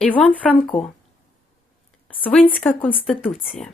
Іван Франко Свинська Конституція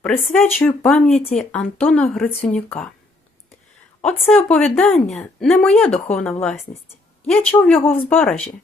Присвячую пам'яті Антона Грицюняка. Оце оповідання не моя духовна власність. Я чув його в Збаражі,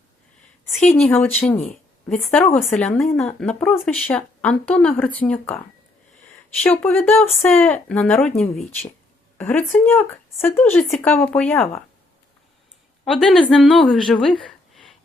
східній Галичині, від старого селянина на прозвище Антона Грицюняка, що оповідав все на народнім вічі. Грицюняк це дуже цікава поява. Один із немногих живих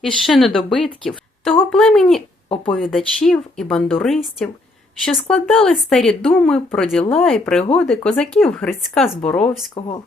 і ще недобитків того племені оповідачів і бандуристів, що складали старі думи про діла і пригоди козаків Грицька Зборовського,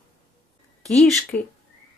Кішки,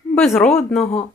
Безродного,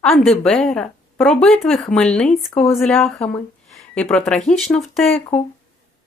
Андибера, про битви Хмельницького з ляхами і про трагічну втеку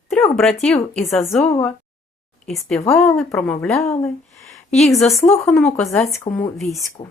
трьох братів із Азова, і співали, промовляли їх заслуханому козацькому війську.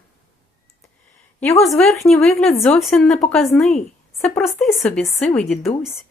Його зверхній вигляд зовсім не показний. Це простий собі сивий дідусь,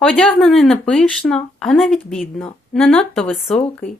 одягнений не пишно, а навіть бідно, не надто високий,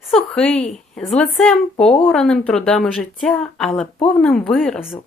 сухий, з лицем пораним трудами життя, але повним виразу.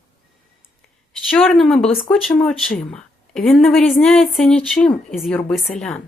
З чорними блискучими очима він не вирізняється нічим із юрби селян.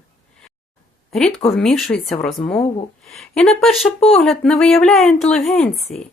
Рідко вмішується в розмову і, на перший погляд, не виявляє інтелігенції,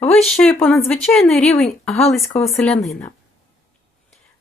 вищої по надзвичайний рівень галицького селянина.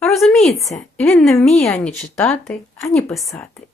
Розуміється, він не вміє ані читати, ані писати.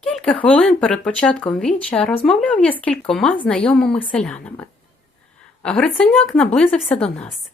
Кілька хвилин перед початком віча розмовляв я з кількома знайомими селянами. Гриценяк наблизився до нас.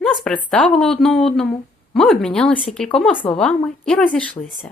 Нас представили одне одному, ми обмінялися кількома словами і розійшлися.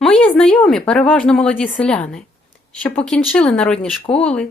Мої знайомі, переважно молоді селяни, що покінчили народні школи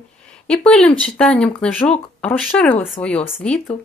і пильним читанням книжок розширили свою освіту,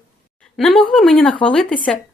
не могли мені нахвалитися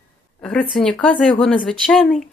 Грицюняка за його незвичайний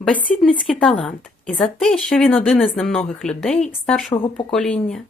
безсідницький талант і за те, що він один із немногих людей старшого покоління,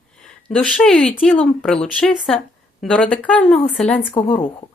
душею і тілом прилучився до радикального селянського руху.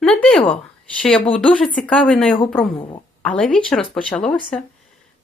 Не диво, що я був дуже цікавий на його промову, але віч розпочалося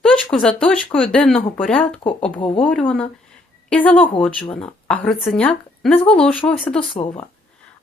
точку за точкою денного порядку обговорювано і залагоджувано, а Гриценяк не зголошувався до слова.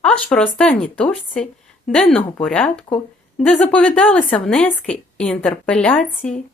Аж про останній точці денного порядку, де заповідалися внески і інтерпеляції.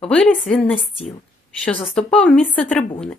Виліз він на стіл, що заступав місце трибуни.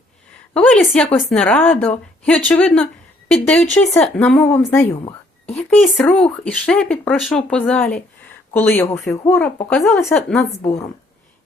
Виліз якось нерадо і, очевидно, піддаючися намовам знайомих. Якийсь рух і шепіт пройшов по залі, коли його фігура показалася над збором.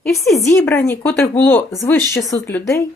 І всі зібрані, котрих було звище суд людей,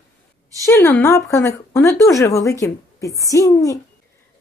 щільно напханих у не дуже великім підсінні,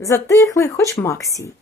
затихли хоч Максій.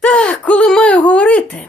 Так, коли маю говорити,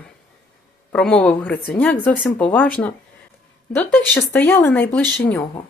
промовив Грицуняк зовсім поважно до тих, що стояли найближче нього.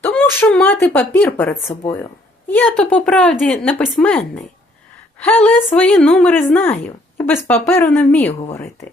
Тому що мати папір перед собою. Я то по правді не письменний, але свої номери знаю і без паперу не вмію говорити.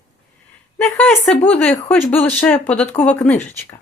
Нехай це буде хоч би лише податкова книжечка.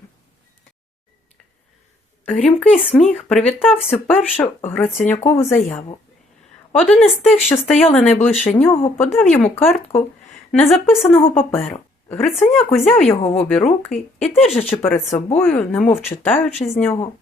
Грімкий сміх привітав всю першу Гроцянякову заяву. Один із тих, що стояли найближче нього, подав йому картку незаписаного паперу. Гриценяк узяв його в обі руки і, держачи перед собою, немов читаючи з нього,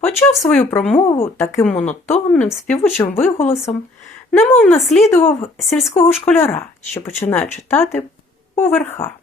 почав свою промову таким монотонним, співучим виголосом, немов наслідував сільського школяра, що починає читати поверха.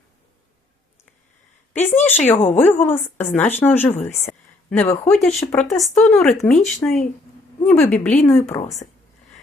Пізніше його виголос значно оживився, не виходячи проти стону ритмічної, ніби біблійної прози.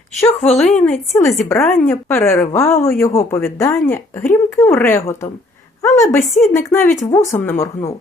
Щохвилини ціле зібрання переривало його оповідання грімким реготом, але бесідник навіть вусом не моргнув.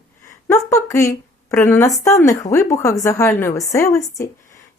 Навпаки, при ненастанних вибухах загальної веселості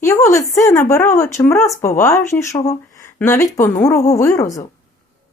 його лице набирало чимраз поважнішого, навіть понурого виразу,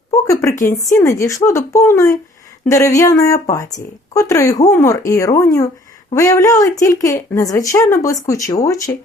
поки при кінці не дійшло до повної дерев'яної апатії, котрої гумор і іронію виявляли тільки незвичайно блискучі очі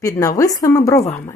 під навислими бровами.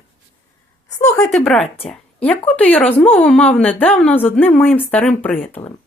Слухайте, браття, яку то я розмову мав недавно з одним моїм старим приятелем.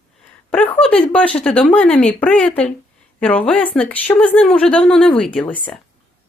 Приходить, бачите, до мене мій приятель і ровесник, що ми з ним уже давно не виділися.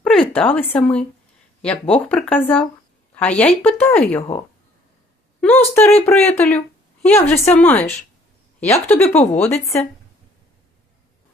Привіталися ми, як Бог приказав, а я й питаю його. Ну, старий приятелю, як же ся маєш? Як тобі поводиться?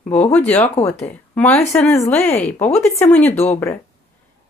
Богу дякувати. Маюся не зле і поводиться мені добре.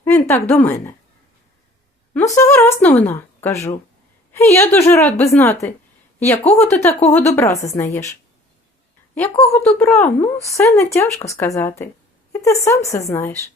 Він так до мене. Ну, все гаразд новина, кажу. Я дуже рад би знати, Якого ти такого добра зазнаєш? Якого добра? Ну, все не тяжко сказати. І ти сам все знаєш.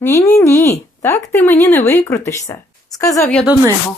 Ні, ні, ні, так ти мені не викрутишся, сказав я до нього.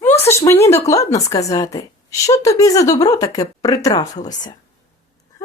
Мусиш мені докладно сказати, що тобі за добро таке притрафилося.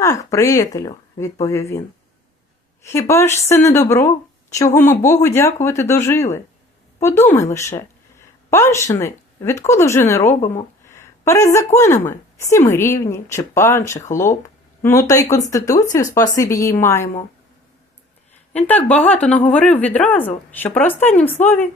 Ах, приятелю, відповів він. Хіба ж це не добро, чого ми Богу дякувати дожили? Подумай лише, панщини відколи вже не робимо. Перед законами всі ми рівні, чи пан, чи хлоп. Ну та й конституцію спасибі їй маємо. Він так багато наговорив відразу, що про останнім слові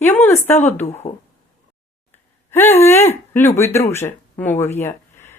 йому не стало духу. Ге-ге, любий друже, мовив я,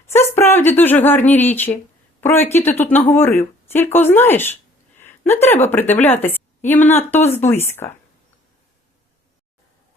це справді дуже гарні річі, про які ти тут наговорив. Тільки знаєш, не треба придивлятися їм надто зблизька.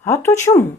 А то чому?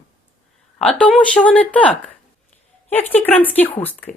А тому, що вони так, як ті крамські хустки,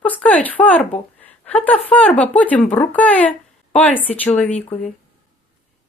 пускають фарбу, а та фарба потім брукає пальці чоловікові.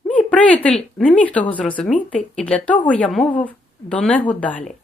Мій приятель не міг того зрозуміти, і для того я мовив до нього далі.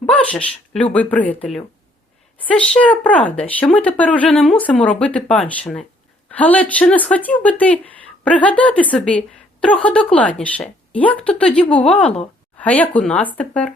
Бачиш, любий приятелю, це щира правда, що ми тепер уже не мусимо робити панщини. Але чи не схотів би ти пригадати собі трохи докладніше, як то тоді бувало, а як у нас тепер?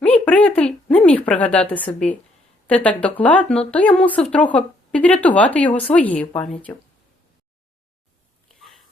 Мій приятель не міг пригадати собі те так докладно, то я мусив трохи підрятувати його своєю пам'яттю.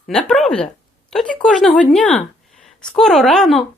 Неправда? Тоді кожного дня, скоро рано,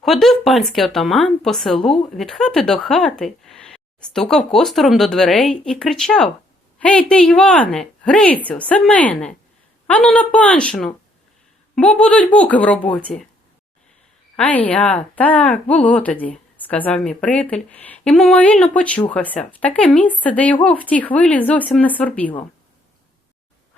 ходив панський отаман по селу від хати до хати, стукав костором до дверей і кричав Гей ти, Іване, Грицю, Семене, ану на панщину, бо будуть буки в роботі. А я, так, було тоді, сказав мій приятель, і мимовільно почухався в таке місце, де його в тій хвилі зовсім не свербіло.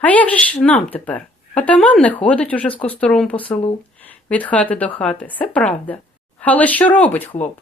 А як же ж нам тепер? Отаман не ходить уже з костором по селу, від хати до хати, це правда. Але що робить хлоп?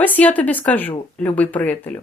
Ось я тобі скажу, любий приятелю.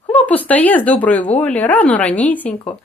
Хлоп устає з доброї волі, рано ранісінько,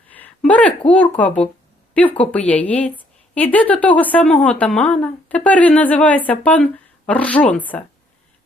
бере курку або півкопи яєць, іде до того самого отамана, тепер він називається пан Ржонца,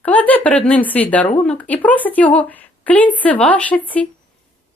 кладе перед ним свій дарунок і просить його клінцевашиці,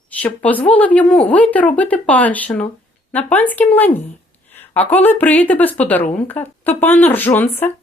щоб дозволив йому вийти робити панщину на панськім лані. А коли прийде без подарунка, то пан Ржонца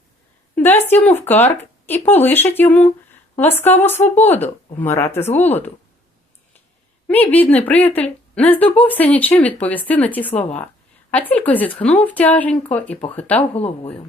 дасть йому в карк і полишить йому ласкаву свободу вмирати з голоду. Мій бідний приятель не здобувся нічим відповісти на ті слова, а тільки зітхнув тяженько і похитав головою.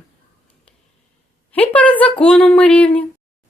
І перед законом ми рівні.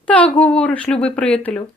Так говориш, любий приятелю.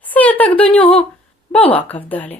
Все я так до нього балакав далі.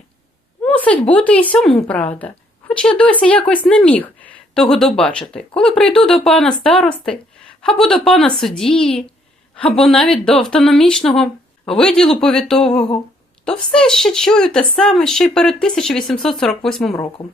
Мусить бути і сьому правда, хоч я досі якось не міг того добачити, коли прийду до пана старости, або до пана суддії, або навіть до автономічного виділу повітового, то все ще чую те саме, що й перед 1848 роком.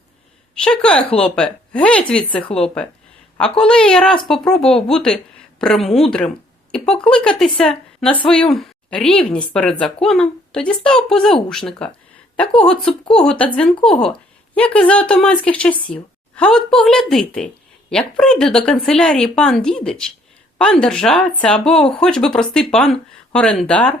Чекай, хлопе, геть від це, хлопе. А коли я раз попробував бути премудрим і покликатися на свою рівність перед законом, то дістав позаушника, такого цупкого та дзвінкого, як і за отоманських часів. А от поглядити, як прийде до канцелярії пан дідич, пан державця або хоч би простий пан орендар,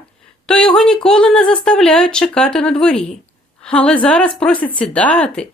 то його ніколи не заставляють чекати на дворі. Але зараз просять сідати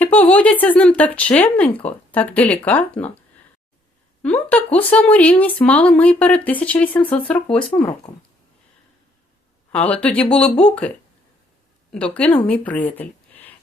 і поводяться з ним так чемненько, так делікатно. Ну, таку саму рівність мали ми і перед 1848 роком. Але тоді були буки, докинув мій приятель,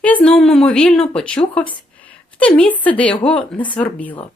і знов мимовільно почухався в те місце, де його не свербіло.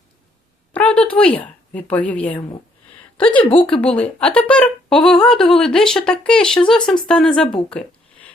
Правда твоя, відповів я йому. Тоді буки були, а тепер повигадували дещо таке, що зовсім стане за буки.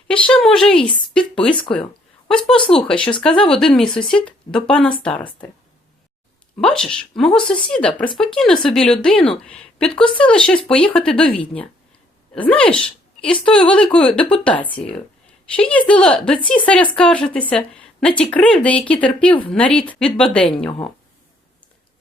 І ще, може, і з підпискою. Ось послухай, що сказав один мій сусід до пана старости. Бачиш, мого сусіда, приспокійно собі людину, підкусили щось поїхати до відня. Знаєш, із тою великою депутацією, що їздила до цісаря скаржитися на ті кривди, які терпів нарід від баденнього.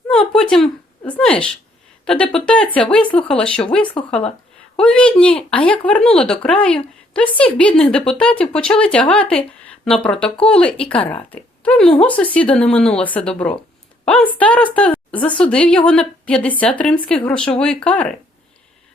Ну, а потім, знаєш, та депутація вислухала, що вислухала. У відні, а як вернула до краю, то всіх бідних депутатів почали тягати на протоколи і карати. То й мого сусіда не минуло все добро. Пан староста засудив його на 50 римських грошової кари.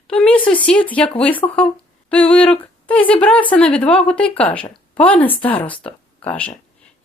То мій сусід, як вислухав той вирок, та й зібрав набрався на відвагу та й каже Пане старосто, каже,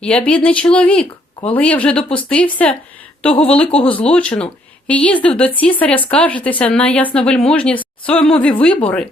я бідний чоловік, коли я вже допустився того великого злочину і їздив до цісаря скаржитися на ясновельможні своємові вибори,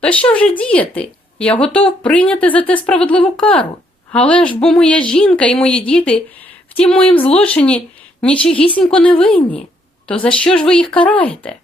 то що вже діяти? Я готов прийняти за те справедливу кару. Але ж бо моя жінка і мої діти в тім моїм злочині нічогісінько не винні. То за що ж ви їх караєте?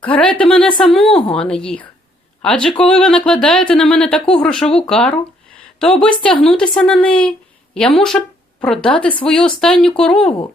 Карайте мене самого, а не їх. Адже коли ви накладаєте на мене таку грошову кару, то аби стягнутися на неї, я мушу продати свою останню корову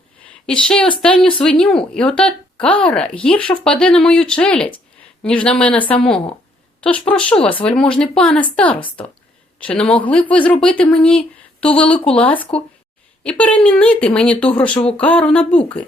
і ще й останню свиню, і ота кара гірше впаде на мою челядь, ніж на мене самого. Тож прошу вас, вельможний пане старосто, чи не могли б ви зробити мені ту велику ласку і перемінити мені ту грошову кару на буки?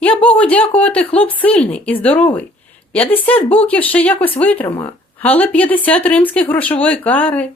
Я Богу дякувати, хлоп сильний і здоровий. П'ятдесят буків ще якось витримаю, але п'ятдесят римських грошової кари.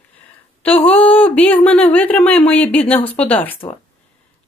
Того біг мене витримає моє бідне господарство.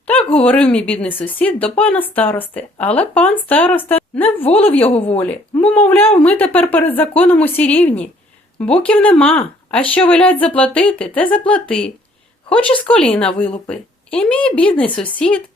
Так говорив мій бідний сусід до пана старости, але пан староста не вволив його волі, бо, мовляв, ми тепер перед законом усі рівні. Боків нема, а що велять заплатити, те заплати. Хоч і з коліна вилупи. І мій бідний сусід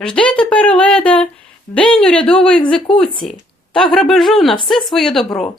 жде тепер леда день урядової екзекуції та грабежу на все своє добро,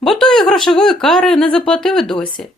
бо тої грошової кари не заплатили досі.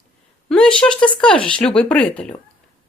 Ну і що ж ти скажеш, любий приятелю,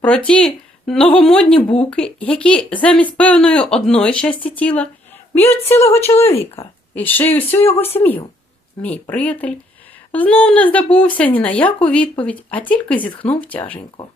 про ті новомодні буки, які замість певної одної часті тіла б'ють цілого чоловіка і ще й усю його сім'ю. Мій приятель знов не здобувся ні на яку відповідь, а тільки зітхнув тяженько.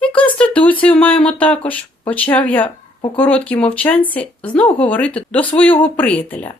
І конституцію маємо також, почав я по короткій мовчанці знов говорити до свого приятеля.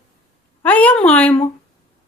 А я маємо.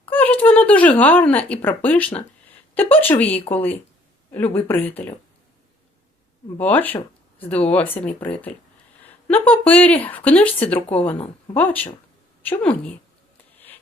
Кажуть, вона дуже гарна і пропишна. Ти бачив її коли, любий приятелю? Бачив, здивувався мій приятель. На папері, в книжці друковано. Бачив. Чому ні?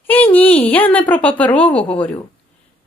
Е, ні, я не про паперову говорю,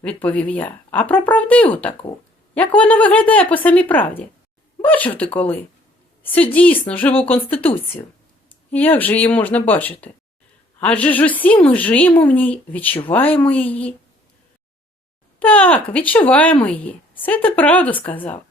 відповів я, а про правдиву таку, як вона виглядає по самій правді. Бачив ти коли? Сю дійсно живу конституцію. Як же її можна бачити? Адже ж усі ми живемо в ній, відчуваємо її. Так, відчуваємо її. Все ти правду сказав.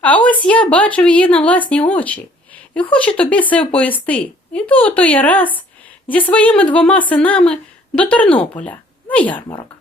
А ось я бачив її на власні очі і хочу тобі все оповісти. Іду ото я раз зі своїми двома синами до Тернополя на ярмарок.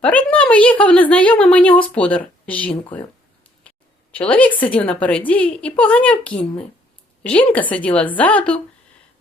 Перед нами їхав незнайомий мені господар з жінкою. Чоловік сидів напереді і поганяв кіньми. Жінка сиділа ззаду,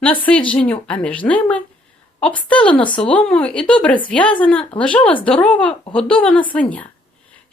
на сидженню, а між ними, обстелена соломою і добре зв'язана, лежала здорова, годована свиня.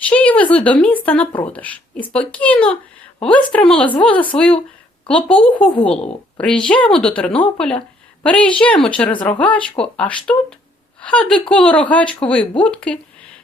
Ще її везли до міста на продаж і спокійно вистромила з воза свою клопоуху голову. Приїжджаємо до Тернополя, переїжджаємо через рогачку, аж тут, хади коло рогачкової будки,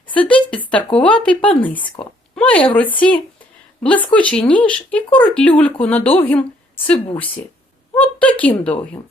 сидить підстаркуватий панисько, має в руці блискучий ніж і курить люльку на довгім цибусі. От таким довгим.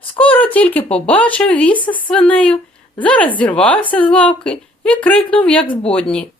Скоро тільки побачив віс із свинею, зараз зірвався з лавки і крикнув, як збодні.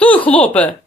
Стой, хлопе!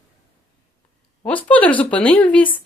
Господар зупинив віз,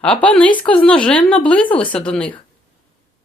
а панисько з ножем наблизилося до них.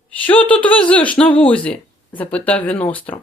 Що тут везеш на возі? запитав він остро.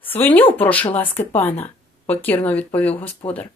Свиню, прошу ласки пана, покірно відповів господар.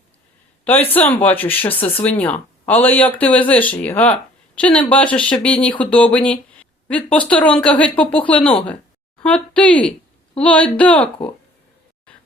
Та й сам бачу, що це свиня. Але як ти везеш її, га? Чи не бачиш, що бідній худобині від посторонка геть попухли ноги? А ти, лайдаку,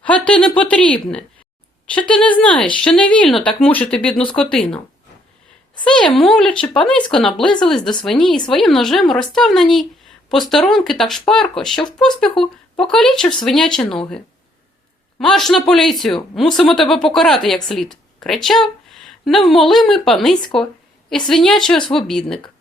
а ти не потрібне. Чи ти не знаєш, що не вільно так мучити бідну скотину? Сея, мовлячи, панисько наблизились до свині і своїм ножем розтяв на ній посторонки так шпарко, що в поспіху покалічив свинячі ноги. Марш на поліцію, мусимо тебе покарати як слід, кричав невмолимий панисько і свинячий освобідник.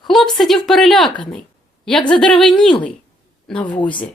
Хлоп сидів переляканий, як задеревенілий на вузі.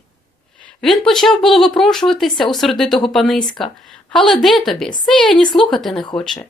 Він почав було випрошуватися у сердитого паниська, але де тобі? Сея ні слухати не хоче.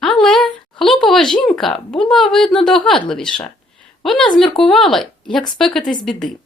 Але хлопова жінка була, видно, догадливіша. Вона зміркувала, як спекатись біди.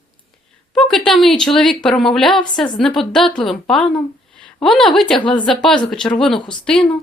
Поки там її чоловік перемовлявся з неподатливим паном, вона витягла з-за пазухи червону хустину,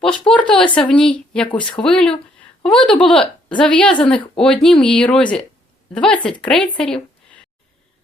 пошпорталася в ній якусь хвилю, видобула зав'язаних у однім її розі двадцять крейцерів.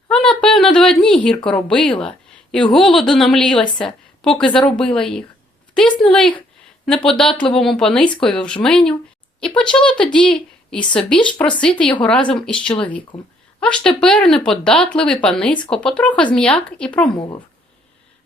Вона, певно, два дні гірко робила і голоду намлілася, поки заробила їх, втиснула їх неподатливому паниськові в жменю і почала тоді і собі ж просити його разом із чоловіком. Аж тепер неподатливий панисько потроху зм'як і промовив.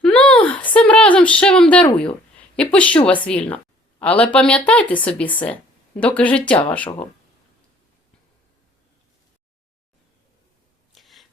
Ну, цим разом ще вам дарую і пущу вас вільно. Але пам'ятайте собі все, доки життя вашого.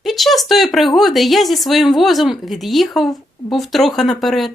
Під час тої пригоди я зі своїм возом від'їхав, був трохи наперед,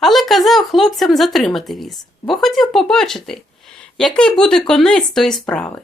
але казав хлопцям затримати віз, бо хотів побачити, який буде конець тої справи.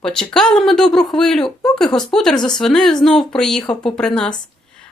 Почекали ми добру хвилю, поки господар за свинею знов проїхав попри нас.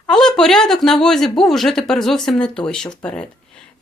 Але порядок на возі був уже тепер зовсім не той, що вперед.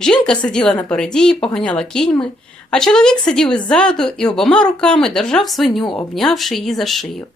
Жінка сиділа напереді поганяла кіньми, а чоловік сидів іззаду і обома руками держав свиню, обнявши її за шию.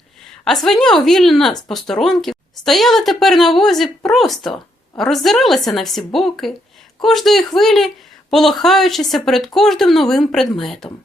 А свиня, увільнена з посторонки, стояла тепер на возі просто, роздиралася на всі боки, кожної хвилі полохаючися перед кожним новим предметом.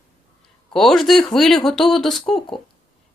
Кожної хвилі готова до скоку.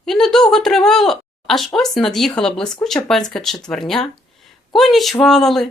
І недовго тривало, аж ось над'їхала блискуча панська четверня, коні чвалали,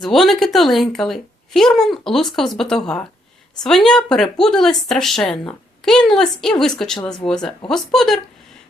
дзвоники теленькали, фірман лускав з батога. Свиня перепудилась страшенно, кинулась і вискочила з воза. Господар,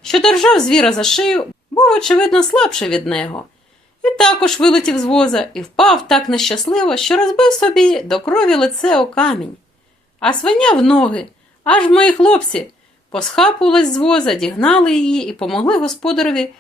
що держав звіра за шию, був, очевидно, слабший від нього. І також вилетів з воза і впав так нещасливо, що розбив собі до крові лице о камінь. А свиня в ноги, аж мої хлопці, посхапувалась з воза, дігнали її і помогли господареві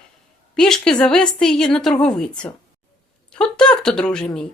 пішки завести її на торговицю. От так то, друже мій,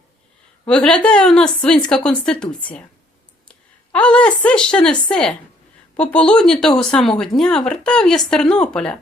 виглядає у нас свинська конституція. Але це ще не все. Пополудні того самого дня вертав я з Тернополя,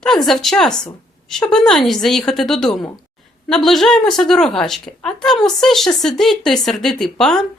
так завчасу, щоби на ніч заїхати додому. Наближаємося до рогачки, а там усе ще сидить той сердитий пан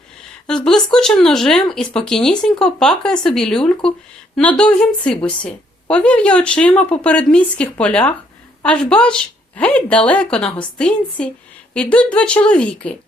з блискучим ножем і спокійнісінько пакає собі люльку на довгім цибусі. Повів я очима по передміських полях, аж бач, геть далеко на гостинці йдуть два чоловіки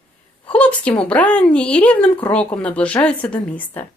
в хлопськім убранні і рівним кроком наближаються до міста.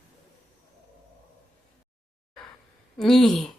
Ні,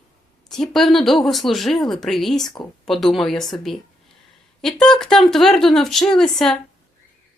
ті, певно, довго служили при війську, подумав я собі. І так там твердо навчилися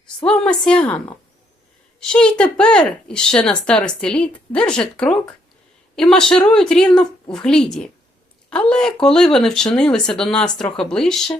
слово масіану, що й тепер, іще на старості літ, держать крок і маширують рівно в гліді. Але коли вони вчинилися до нас трохи ближче,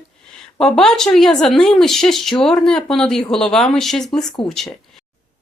побачив я за ними щось чорне, а понад їх головами щось блискуче,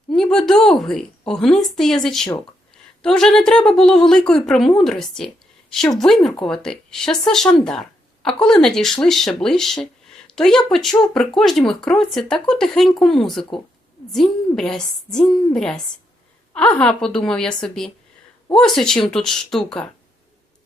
ніби довгий, огнистий язичок. То вже не треба було великої премудрості, щоб виміркувати, що це шандар. А коли надійшли ще ближче, то я почув при кожнім кроці таку тихеньку музику. Дзінь-брязь, дзінь-брязь. Ага, подумав я собі, ось у чим тут штука.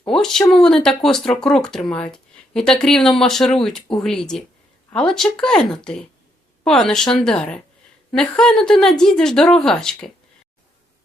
Ось чому вони так остро крок тримають і так рівно маширують у гліді. Але чекай но ти, пане Шандаре, нехай но ти надійдеш до рогачки.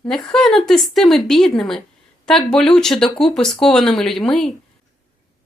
Нехай но ти з тими бідними, так болюче докупи скованими людьми,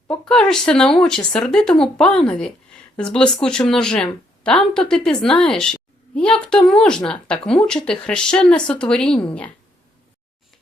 покажешся на очі сердитому панові з блискучим ножем. Там то ти пізнаєш, як то можна так мучити хрещенне сотворіння.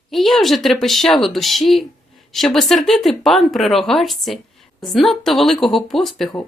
І я вже трепещав у душі, щоби сердитий пан при рогачці з надто великого поспіху,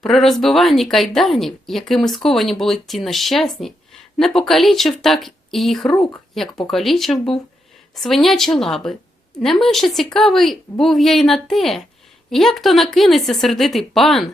при розбиванні кайданів, якими сковані були ті нещасні, не покалічив так і їх рук, як покалічив був свинячі лаби. Не менше цікавий був я й на те, як то накинеться сердитий пан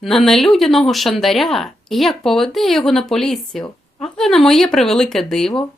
на нелюдяного шандаря і як поведе його на поліцію. Але на моє превелике диво,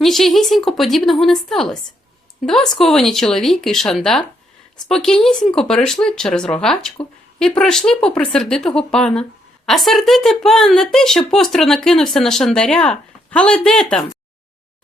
нічогісінько подібного не сталося. Два сковані чоловіки і шандар спокійнісінько перейшли через рогачку і пройшли попри сердитого пана. А сердитий пан не те, що постро накинувся на шандаря, але де там?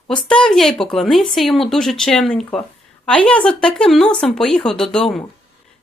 Устав я і поклонився йому дуже чемненько, а я за таким носом поїхав додому.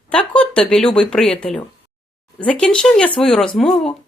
Так от тобі, любий приятелю. Закінчив я свою розмову.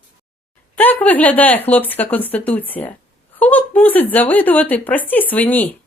Так виглядає хлопська конституція. Хлоп мусить завидувати простій свині.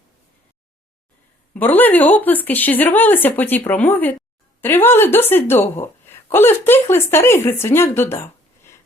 Бурливі оплески, що зірвалися по тій промові, тривали досить довго, коли втихли старий Грицуняк додав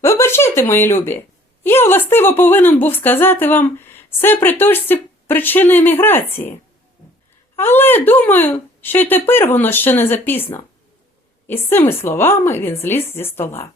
Вибачайте, мої любі, я властиво повинен був сказати вам все при точці причини еміграції. Але думаю, що й тепер воно ще не запізно. І з цими словами він зліз зі стола.